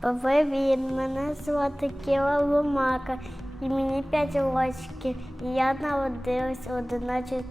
Привіт, мене звати Кіла Ломака, і мені 5 років. І я народилась 11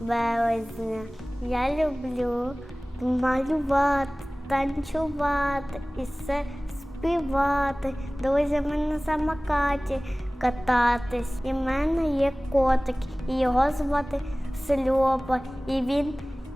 березня. Я люблю малювати, танцювати і все співати, друзями на самокаті кататись. І в мене є котик, і його звати Сльопа, і він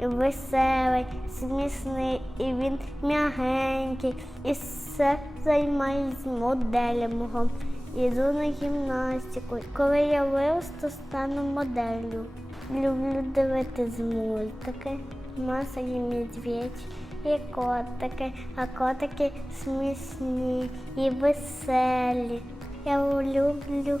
веселий, смішний, і він м'ягенький, і все займається моделями. Іду на гімнастику. Коли я виросту, стану моделлю. Люблю дивитись мультики. Маса і медведь і котики, а котики смішні і веселі. Я люблю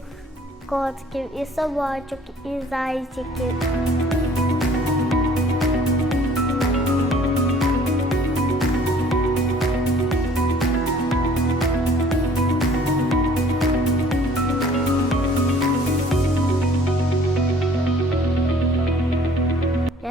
котиків і собачок, і зайчиків.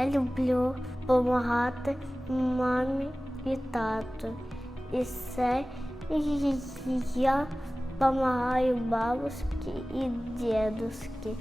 Люблю допомагати мамі і тату. І все я допомагаю бабусі і дідусі.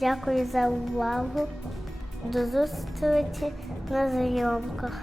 Дякую за увагу. До зустрічі на зйомках.